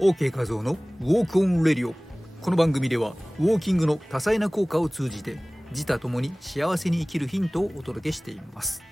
OK 画像の Walk on Radio この番組ではウォーキングの多彩な効果を通じて自他ともに幸せに生きるヒントをお届けしています。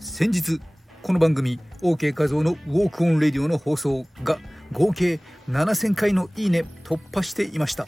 先日この番組 OK 画像の Walk on Radio の放送が合計7000回のいいね突破していました。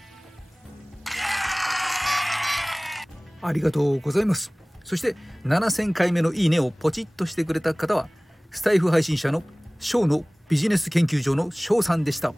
ありがとうございます。そして7000回目のいいねをポチッとしてくれた方はスタエフ配信者のショーのビジネス研究所の翔さんでした。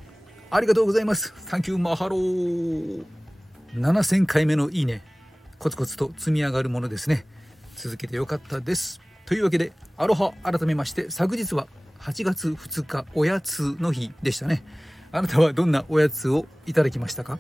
ありがとうございます。 Thank you Mahalo 7000回目のいいね。コツコツと積み上がるものですね。続けてよかったです。というわけでアロハ改めまして昨日は8月2日おやつの日でしたね。あなたはどんなおやつをいただきましたか？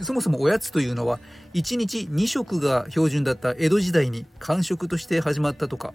そもそもおやつというのは1日2食が標準だった江戸時代に間食として始まったとか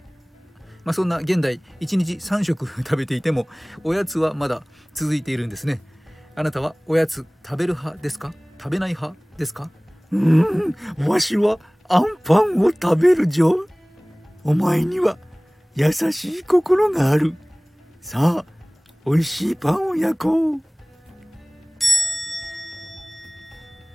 まあ、そんな現代1日3食 食べていてもおやつはまだ続いているんですね。あなたはおやつ食べる派ですか？食べない派ですか？うんわしはアンパンを食べるじょお前には優しい心がある。さあ美味しいパンを焼こう。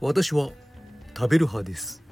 私は食べる派です。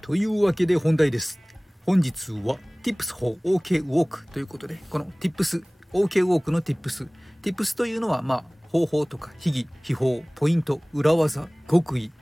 というわけで本題です。本日は Tips for OK Walk ということでこの Tips OK Walk の Tips Tips というのはまあ方法とか秘技秘宝ポイント裏技極意、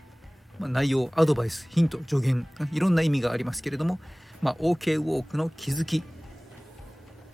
まあ、内容アドバイスヒント助言いろんな意味がありますけれども、まあ、OK ウォークの気づき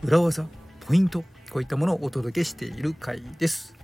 裏技ポイントこういったものをお届けしている回です。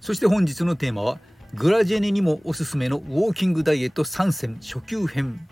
そして本日のテーマはグラジェネにもおすすめのウォーキングダイエット3選初級編。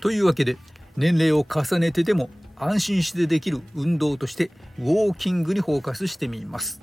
というわけで年齢を重ねてでも安心してできる運動としてウォーキングにフォーカスしてみます。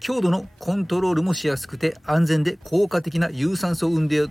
強度のコントロールもしやすくて安全で効果的な有酸素運動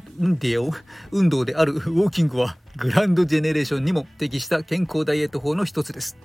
運動であるウォーキングはグランドジェネレーションにも適した健康ダイエット法の一つです。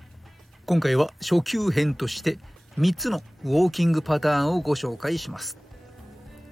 今回は初級編として3つのウォーキングパターンをご紹介します。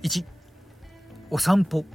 1お散歩。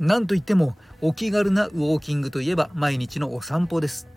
なんといってもお気軽なウォーキングといえば毎日のお散歩です。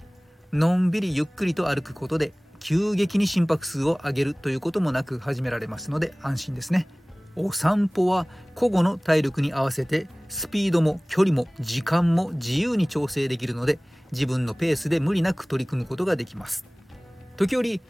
のんびりゆっくりと歩くことで急激に心拍数を上げるということもなく始められますので安心ですね。お散歩は個々の体力に合わせてスピードも距離も時間も自由に調整できるので自分のペースで無理なく取り組むことができます。時折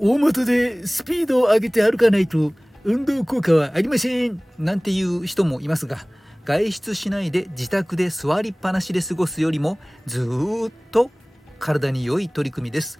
大元でスピードを上げて歩かないと運動効果はありませんなんていう人もいますが外出しないで自宅で座りっぱなしで過ごすよりもずっと体に良い取り組みです。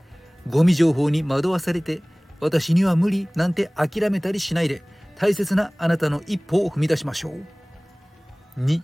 ゴミ情報に惑わされて私には無理なんて諦めたりしないで大切なあなたの一歩を踏み出しましょう。2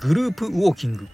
グループウォーキング。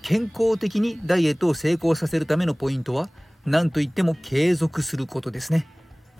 健康的にダイエットを成功させるためのポイントは何といっても継続することですね。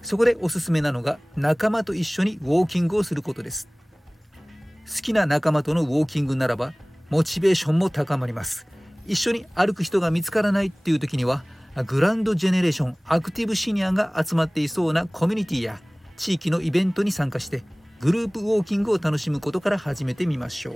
そこでおすすめなのが仲間と一緒にウォーキングをすることです。好きな仲間とのウォーキングならばモチベーションも高まります。一緒に歩く人が見つからないっていう時にはグランドジェネレーションアクティブシニアが集まっていそうなコミュニティや地域のイベントに参加してグループウォーキングを楽しむことから始めてみましょう。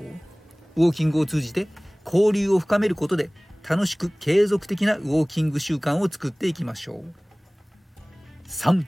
ウォーキングを通じて交流を深めることで楽しく継続的なウォーキング習慣を作っていきましょう。3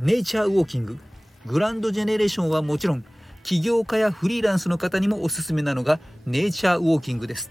ネイチャーウォーキンググランドジェネレーションはもちろん起業家やフリーランスの方にもおすすめなのがネイチャーウォーキングです。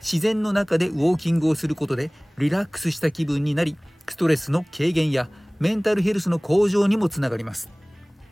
自然の中でウォーキングをすることでリラックスした気分になりストレスの軽減やメンタルヘルスの向上にもつながります。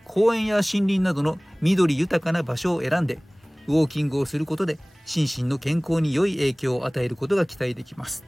公園や森林などの緑豊かな場所を選んでウォーキングをすることで心身の健康に良い影響を与えることが期待できます。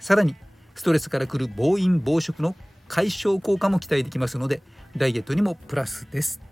さらにストレスからくる暴飲暴食の解消効果も期待できますのでダイエットにもプラスです。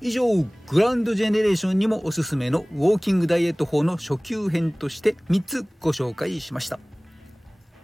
以上グランドジェネレーションにもおすすめのウォーキングダイエット法の初級編として3つご紹介しました。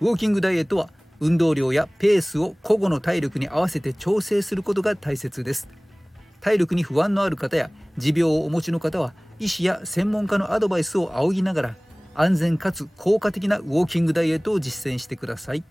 ウォーキングダイエットは運動量やペースを個々の体力に合わせて調整することが大切です。体力に不安のある方や持病をお持ちの方は医師や専門家のアドバイスを仰ぎながら安全かつ効果的なウォーキングダイエットを実践してください。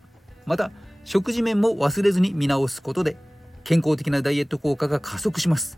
また食事面も忘れずに見直すことで健康的なダイエット効果が加速します。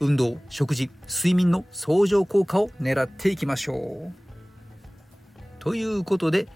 運動食事睡眠の相乗効果を狙っていきましょう。ということで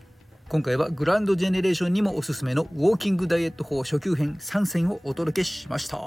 今回はグランドジェネレーションにもおすすめのウォーキングダイエット法初級編3選をお届けしました。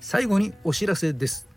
最後にお知らせです。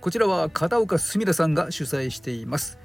こちらは片岡すみらさんが主催しています。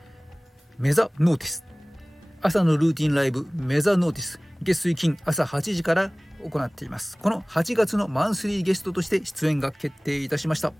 メザノーティス。朝のルーティンライブメザノーティス。月水金朝8時から行っています。この8月のマンスリーゲストとして出演が決定いたしました。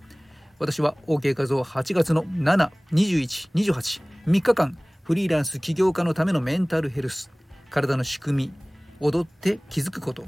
私は OK 画像8月の72128 3日間フリーランス起業家のためのメンタルヘルス体の仕組み踊って気づくこと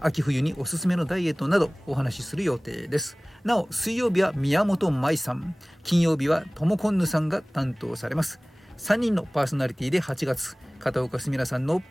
秋冬におすすめのダイエットなどお話しする予定です。なお水曜日は宮本舞さん金曜日はともこんぬさんが担当されます。3人のパーソナリティで8月片岡すみらさんの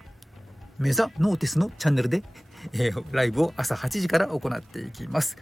メザノーティスのチャンネルで、えー、ライブを朝8時から行っていきます。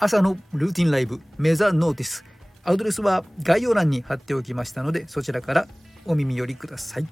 朝のルーティンライブメザノーティス。アドレスは概要欄に貼っておきましたのでそちらからお耳寄りください。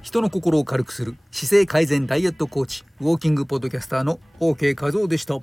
人の心を軽くする姿勢改善ダイエットコーチウォーキングポッドキャスターの OK 和夫でした。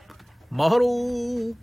マハロー。